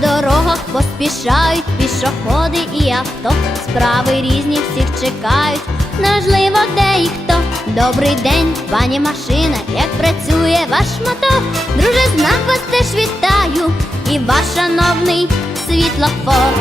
Дорогах поспішають пішоходи і авто. Справи різні всіх чекають. Неважливо, де і хто. Добрий день, пані машина, як працює ваш мотор. Друже, знак вас теж вітаю, і ваш шановний світлофор.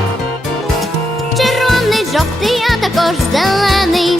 Червоний, жовтий, а також зелений.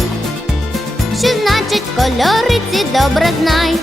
Що значить кольори ці добре знай.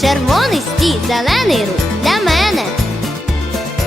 Червоний стій, зелений рух для мене.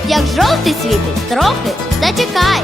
Як жовтий світить, трохи зачекай.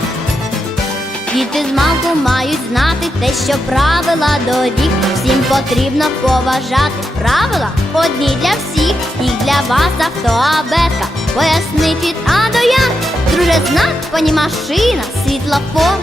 Діти з малку мають знати те, що правила доріг всім потрібно поважати. Правила одні для всіх, і для вас автоабетка. Пояснить від А до Я. Друже, знак, пані машина, світлофор.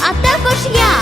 А також я.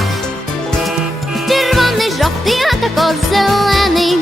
Червоний, жовтий, а також зелений.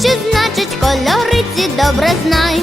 Що значить кольори ці добре знай.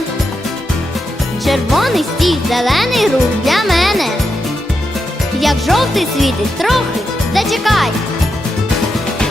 Червоний стій, зелений рух для мене. Як жовтий світить трохи, зачекай.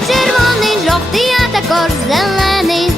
Червоний, жовтий, а також зелений.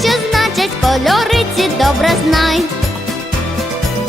Що значить кольори ці добре знай.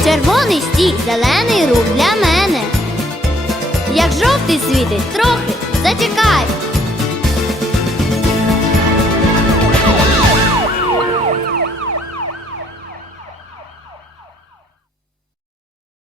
Червоний стій, зелений рух для мене. Як жовтий світить трохи, зачекай.